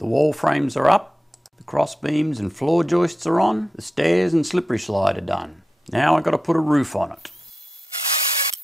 The wall frames are up, the cross beams and floor joists are on, the stairs and slippery slide are done. Now I've got to put a roof on it.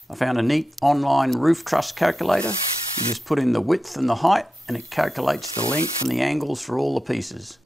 I found a neat online roof truss calculator. You just put in the width and the height and it calculates the length and the angles for all the pieces.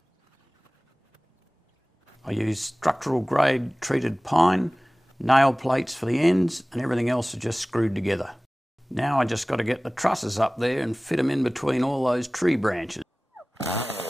I use structural grade treated pine, nail plates for the ends and everything else is just screwed together. Now I just got to get the trusses up there and fit them in between all those tree branches. Ah.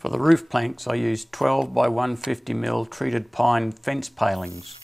For the roof planks I used 12 by 150 mil treated pine fence palings.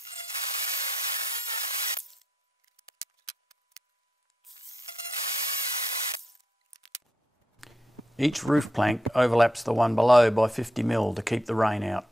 Each roof plank overlaps the one below by 50 mil to keep the rain out.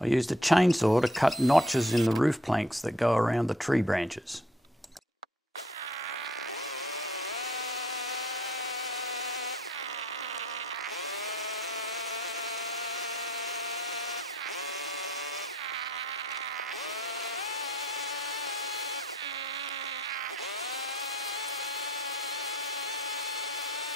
I used a chainsaw to cut notches in the roof planks that go around the tree branches.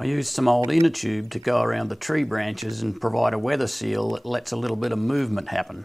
I used some old inner tube to go around the tree branches and provide a weather seal that lets a little bit of movement happen.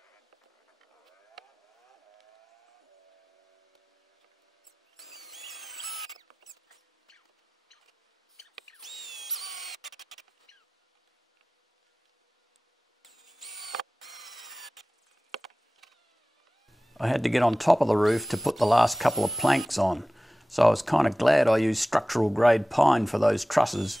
I had to get on top of the roof to put the last couple of planks on. So I was kind of glad I used structural grade pine for those trusses.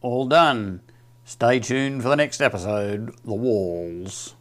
All done. Stay tuned for the next episode, The Walls.